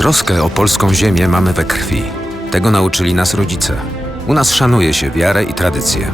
Troskę o polską ziemię mamy we krwi. Tego nauczyli nas rodzice. U nas szanuje się wiarę i tradycję.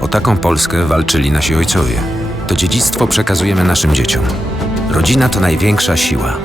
O taką Polskę walczyli nasi ojcowie. To dziedzictwo przekazujemy naszym dzieciom. Rodzina to największa siła.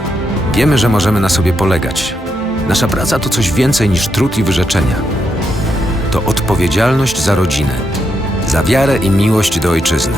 Wiemy, że możemy na sobie polegać. Nasza praca to coś więcej niż trud i wyrzeczenia. To odpowiedzialność za rodzinę, za wiarę i miłość do ojczyzny.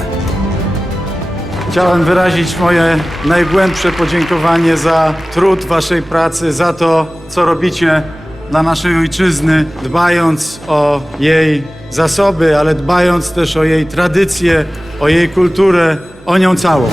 Chciałem wyrazić moje najgłębsze podziękowanie za trud Waszej pracy, za to, co robicie dla naszej ojczyzny, dbając o jej zasoby, ale dbając też o jej tradycje, o jej kulturę, o nią całą.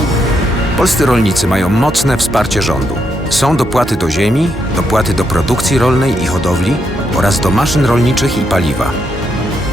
Polscy rolnicy mają mocne wsparcie rządu. Są dopłaty do ziemi, dopłaty do produkcji rolnej i hodowli oraz do maszyn rolniczych i paliwa.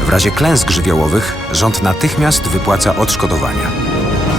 W razie klęsk żywiołowych rząd natychmiast wypłaca odszkodowania.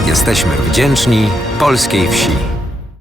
Jesteśmy wdzięczni polskiej wsi.